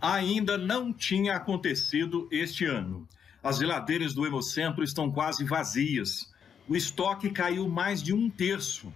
ainda não tinha acontecido este ano. As geladeiras do Hemocentro estão quase vazias. O estoque caiu mais de um terço.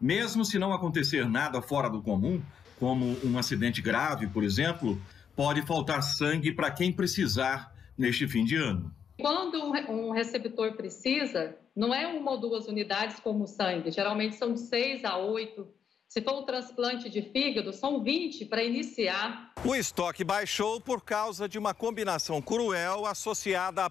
Mesmo se não acontecer nada fora do comum, como um acidente grave, por exemplo, pode faltar sangue para quem precisar neste fim de ano. Quando um receptor precisa, não é uma ou duas unidades como o sangue, geralmente são de seis a oito se for um transplante de fígado, são 20 para iniciar. O estoque baixou por causa de uma combinação cruel associada à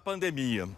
pandemia.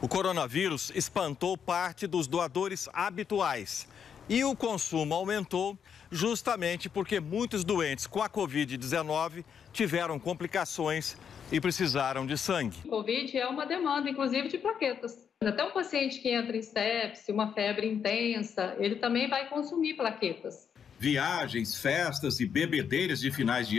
O coronavírus espantou parte dos doadores habituais e o consumo aumentou justamente porque muitos doentes com a Covid-19 tiveram complicações e precisaram de sangue. Covid é uma demanda, inclusive, de plaquetas. Até um paciente que entra em sepse, uma febre intensa, ele também vai consumir plaquetas viagens, festas e bebedeiras de finais de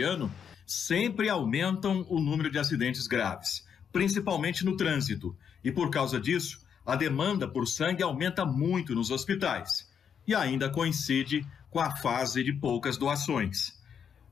ano sempre aumentam o número de acidentes graves, principalmente no trânsito. E por causa disso, a demanda por sangue aumenta muito nos hospitais. E ainda coincide com a fase de poucas doações.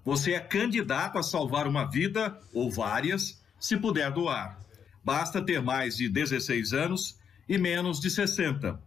Você é candidato a salvar uma vida ou várias, se puder doar. Basta ter mais de 16 anos e menos de 60.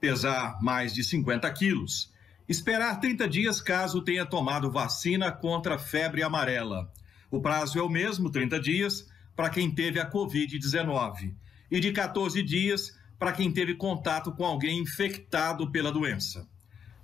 Pesar mais de 50 quilos Esperar 30 dias caso tenha tomado vacina contra febre amarela. O prazo é o mesmo, 30 dias, para quem teve a Covid-19 e de 14 dias para quem teve contato com alguém infectado pela doença.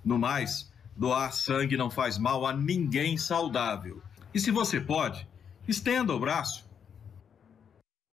No mais, doar sangue não faz mal a ninguém saudável. E se você pode, estenda o braço.